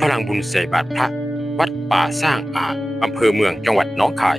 พลังบุญใส่บาตรพระ วัดป่าสร้างอาอำเภอเมืองจังหวัดหนองคาย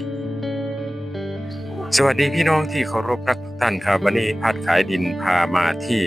สวัสดีพี่น้องที่เคารพรักทุกท่านครับ วันนี้พัดขายดินพามาที่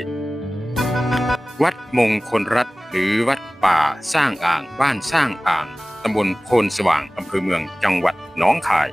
วัดมงคลรัตหรือวัดป่าสร้างอ่างบ้านสร้างอ่างตำบลโพนสว่างอำเภอเมืองจังหวัดหนองคาย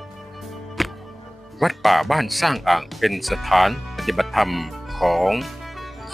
วัดป่าบ้านสร้างอ่างเป็นสถานปฏิบัติธรรมของ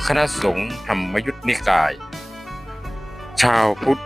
คณะสงฆ์ธรรมยุทธนิกาย ชาวพุทธ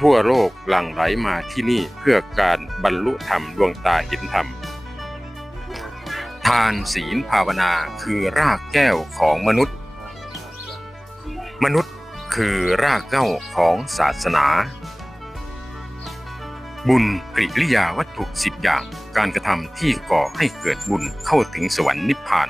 ทั่วโลกหลั่งไหลมาที่นี่เพื่อการบรรลุธรรมดวงตาเห็นธรรม ทานศีลภาวนาคือรากแก้วของมนุษย์ มนุษย์คือรากเหง้าของศาสนา บุญกริยาวัตถุสิบอย่างการกระทำที่ก่อให้เกิดบุญเข้าถึงสวรรค์นิพพาน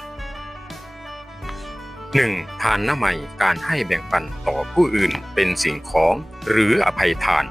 1. ทานน้ำไมการให้แบ่งปันต่อผู้อื่นเป็นสิ่งของหรืออภัยทาน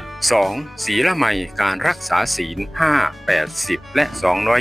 2. ศีลไมการรักษาศีล 5 80 และ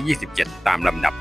227 ตามลำดับ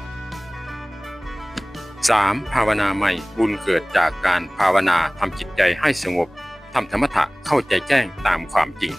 3. ภาวนาใหม่บุญเกิดจากการภาวนาทำจิตใจให้สงบทำธรรมะเข้าใจแจ้งตามความจริง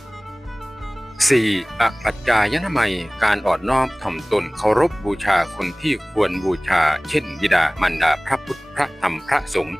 4. อปัจจายนมัย การอ่อนน้อมถ่อมตนเคารพบูชาคนที่ควรบูชา เช่นบิดามารดาพระพุทธพระธรรมพระสงฆ์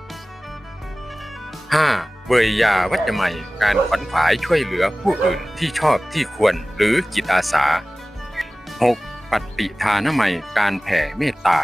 5. เวยยาวัจจะใหม่การขวัญขวายช่วยเหลือผู้อื่นที่ชอบที่ควรหรือจิตอาสา 6. ปฏิทานใหม่การแผ่เมตตา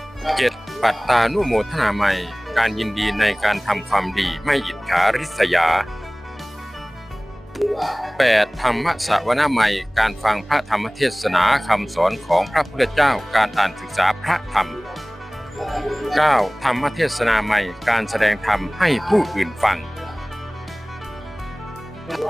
7. ปัตตานุโมทนาใหม่การยินดีในการทำความดีไม่อิจฉาริษยา 8. ธรรมสวนาใหม่ การฟังพระธรรมเทศนาคำสอนของพระพุทธเจ้าการอ่านศึกษาพระธรรม 9. ธรรมเทศนาใหม่ การแสดงธรรมให้ผู้อื่นฟัง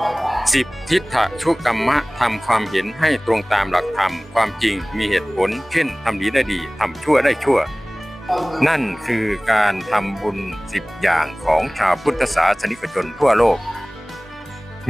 10. ทิฏฐชุกรรมะทำความเห็นให้ตรงตามหลักธรรม ความจริงมีเหตุผล เช่นทำดีได้ดีทำชั่วได้ชั่ว นั่นคือการทำบุญสิบอย่างของชาวพุทธศาสนิกชนทั่วโลก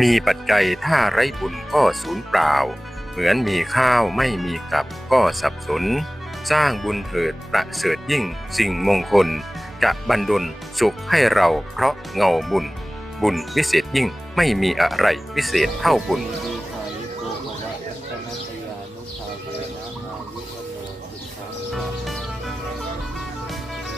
มีปัจจัยถ้าไร้บุญก็สูญเปล่า เหมือนมีข้าวไม่มีกับก็สับสน สร้างบุญเถิดประเสริฐยิ่งสิ่งมงคล จะบันดลสุขให้เราเพราะเงาบุญ บุญวิเศษยิ่งไม่มีอะไรวิเศษเท่าบุญดี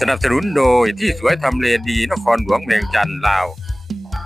สนับสนุนโดยที่สวยทำเลดีนครหลวงเวียงจันทร์ลาว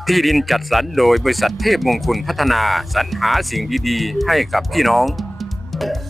ที่ดินจัดสรรโดยบริษัทเทพมงคลพัฒนาสรรหาสิ่งดีๆ ให้กับพี่น้อง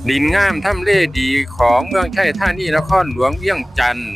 ดินงามทำเลดีของเมืองไช่ท่านี่นครหลวงเวียงจันทร์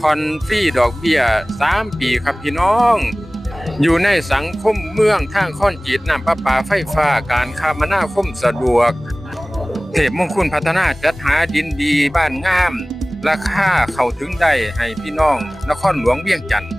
คอนฟรีดอกเบี้ย3ปีครับพี่น้อง อยู่ในสังคมเมืองทางค้อนจีดน้ำประปาไฟฟ้าการคามนาคมสะดวก เทพมงคลพัฒนาจัดหาดินดีบ้านงาม ราคาเข้าถึงได้ให้พี่น้องนครหลวงเวียงจันทร์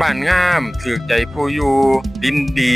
บ้านงามถือใจผู้อยู่ดินดี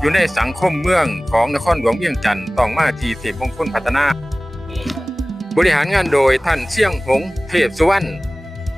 อยู่ในสังคมเมืองของนครหลวงเวียงจันทร์ต้องมาทีเทพมงคลพัฒนา บริหารงานโดยท่านเสี่ยงหงเทพสุวรรณ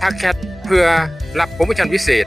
ทักแคทเพื่อรับโปรโมชั่นพิเศษ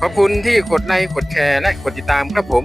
ขอบคุณที่กดไลค์กดแชร์และกดติดตามครับผม